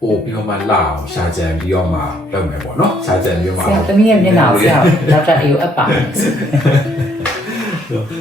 ပို့ပြီးတော့မှလာအောင်ရှာကြံပြီးတော့မှလုပ်မယ်ပေါ့နော်ရှာကြံပြီးတော့မှဆရာသမီးရဲ့မျက်နှာကိုဆရာဒေါက်တာအေကိုအပ်ပါမယ်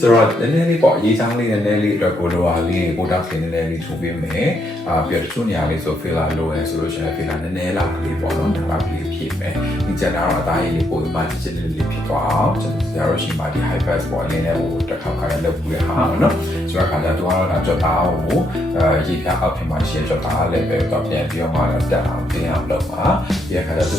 ဆိုတော့နည်းနည်းလေးပေါ့အရေးချောင်းလေးနည်းနည်းလေးအတွက်ကိုလိုအားလေးကိုတောက်တင်နည်းနည်းလေးထုတ်ပေးမယ်အာပြီးတော့တချို့နေရာလေးဆိုဖီလာလိုရယ်ဆိုလို့ရှိရင်ဖီလာနည်းနည်းလာကလေးပေါ့နော်ဒါကလေးဖြစ်မယ်ဒီကျန်တာတော့အသားရည်လေးပို့ပြီးမှချစ်ချစ်လေးလေးဖြစ်သွားအောင်ကျွန်တော်ဆရာတို့ရှိမှဒီ high pass ပေါ့လေးနဲ့ဟိုတစ်ခါခါလောက်ပြီးရဟာပေါ့နော်ဆိုတော့ခါကျတော့တော့ကြောက်တာကိုအဲရေပြအောက်ဖြစ်မှရှေ့ကြောက်တာလည်းပဲတော့ပြန်ပြီးတော့မှတက်အောင်ပြင်အောင်လုပ်ပါဒီခါကျတော့ဒီ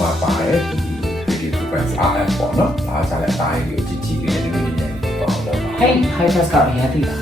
မှာပါတယ်ဒီ 3D frequency RF ပေါ့နော်ဒါကလည်းအသားရည်ကိုကြည့်ကြည့်လေးနဲ့ဒီလိုမျိုးနေ ပေါ့လို့ပါဟဲ့ high pass ကအရင်သိတာ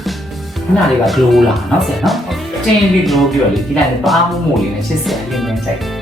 ခဏလေးက glow လာနော်ဆရာနော်ဟုတ်ကဲ့တင်းပြီး glow ပြီးတော့လေဒီလိုက်ပါမှုမှုလေးနဲ့ရှစ်ဆက်အရင်နဲ့ကြိုက်တယ်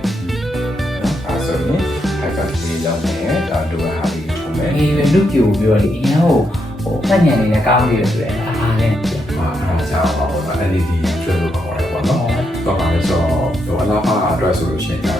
ဒါဆိုရင် hyper ကြီးလောက်နေဒါတို့ဟာလေးထုံးမယ်အေးလူပြိုပြီးတော့လေအရင်ဟိုဟိုဖက်ညံနေနဲ့ကောင်းပြီးတော့ဆိုရင်အားနဲ့မှာအားကြောင့်ပေါ့နော် LED ကျွဲလို့ခေါ်ရတယ်ပေါ့နော်တော့ပါလို့ဆိုတော့ဟိုအလားပါအတွက်ဆိုလို့ရှိရင်ဒါတော့အရင်ဆောင်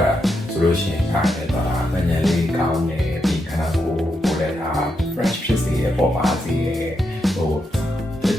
အတွက်ဆိုလို့ရှိရင်ခါတယ်တော့မញ្ញလေးကောင်းတယ်ဒီခန္ဓာကိုယ်ကိုလည်းဒါ fresh ဖြစ်စေရပေါ့ပါစေရဟို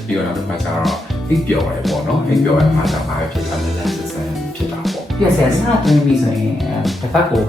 ပြောရတော့မှဆိုတော့ဒီပြောရဲပေါ့နော်ဒီပြောရဲမှာတော့အားဖြစ်တာလည်းဆက်ဆံဖြစ်တာပေါ့ပြည့်ဆရာစသွင်းပြီးဆိုရင်တစ်ဖက်ကို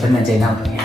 ဘယ်နှကြိမ်လောက်တွင်ရ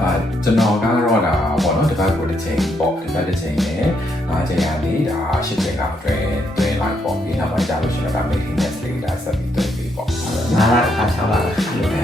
အာကျွန်တော်ကတော့ဒါပေါ့နော်တစ်ပတ်ကိုတစ်ချိန်ပေါ့တစ်ပတ်တစ်ချိန်နဲ့ငါးချိန်ရနေဒါရှစ်ချိန်လောက်အတွင်းတွင်းလိုက်ပေါ့ဒီနောက်ပိုင်းကြာလို့ရှိရင်ဒါ maintenance လေးဒါဆက်ပြီးတွင်းပြီးပေါ့ဟုတ်ငါကအခါချောက်လာတာကဲ့ဟုတ်ကဲ့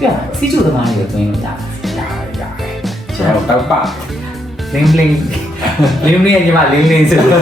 ပြစီကျူသမားတွေကိုတွင်းလို့ရတယ်ရတယ်ရတယ်ကျွန်တော်တော့ပါလင်းလင်းလင်းလင်းညီမလင်းလင်းဆိုတော့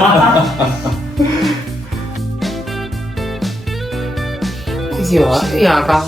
ဒီစီရောအရာကောင်း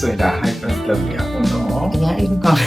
ဆိုရင်ဒါ high fast လုပ်နေရပေါ့နော်တရားအိမ်ကောင်း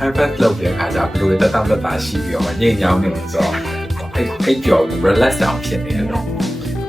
high fast လုပ်တဲ့အခါကျဘယ်လိုတက်တောင့်တက်တာရှိပြီးတော့ညင်ညောင်းနေလို့ဆိုတော့အဲ့အဲ့ကြော် relax အောင်ဖြစ်နေတယ်နော်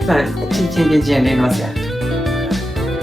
ဒါချင်းချင်းချင်းချင်းလေးတော့ဆရာ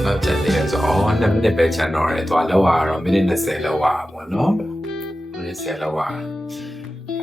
နောက်ကျန်နေတယ်ဆိုတော့အော်2မိနစ်ပဲချန်တော့တယ်သွားလောက်ရတော့မိနစ်20လောက်ရပါဘောနော်မိနစ်10လောက်ရ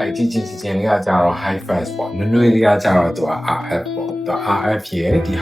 အဲ့ဒီချင်းချင်းချင်းလေးကကြတော့ high fast ပေါ့နွေ့နွေ့လေးကကြတော့သူက RF ပေါ့သူက RF ရဲ့ဒီ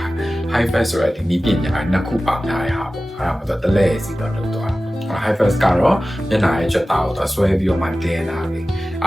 high fast ဆိုတဲ့ဒီနည်းပညာနှစ်ခုပေါင်းထားတဲ့ဟာပေါ့အဲ့ဒါမှတော့တလဲစီတော့လုပ်သွား high fast ကတော့မျက်နှာရဲ့ကြွတာကိုသူဆွဲပြီးတော့မှတင်းတာလေ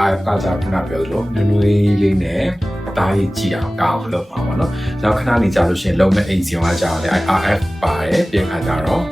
RF ကကြခုနပြောသလိုနွေ့နွေ့လေးနဲ့အသားကြီးကြည့်အောင်ကောင်းလုပ်ပါပါတော့နောက်ခဏနေကြာလို့ရှိရင်လုံးမဲ့အိမ်စီအောင်ကကြာတယ် RF ပါတယ်ပြင်ခါကြတော့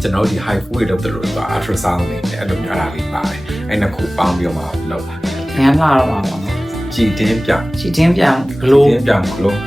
ကျွန်တော်ဒီ high food လုပ်တယ်လို့ဆိုတာ ultrasound နဲ့အဲ့လိုမျိုးအဲ့ဒါလေးပါတယ်အဲ့နှစ်ခုပေါင်းပြီးတော့မှလုပ် တာငန်းလာတော့မှာပေါ့နော်ကြည်တင်းပြောင်ချီချင်းပြန်ဂလိုးတင်းပြောင်ကလို့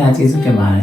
ရာကျေးဇူးတင်ပါတယ်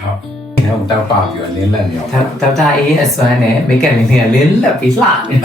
ဟုတ်ဒီတော့တောက်ပါပြီးတော့လင်းလက်နေအောင်ဒေါဒေါက်တာအေးအစွမ်းနဲ့မိတ်ကပ်လေးတွေကလင်းလက်ပြီးလှနေ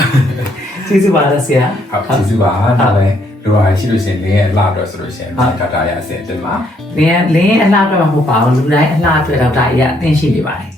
ကျေးဇူးပါလားဆရာဟုတ်ကျေးဇူးပါဒါလည်းလူအားရှိလို့ရှိရင်လင်းရဲ့အလှတော့ဆိုလို့ရှိရင်ကတာရအစင်တင်ပါလင်းလင်းအလှအတွက်မဟုတ်ပါဘူးလူတိုင်းအလှအတွက်ဒေါက်တာအေးကအသင်ရှိနေပါတယ်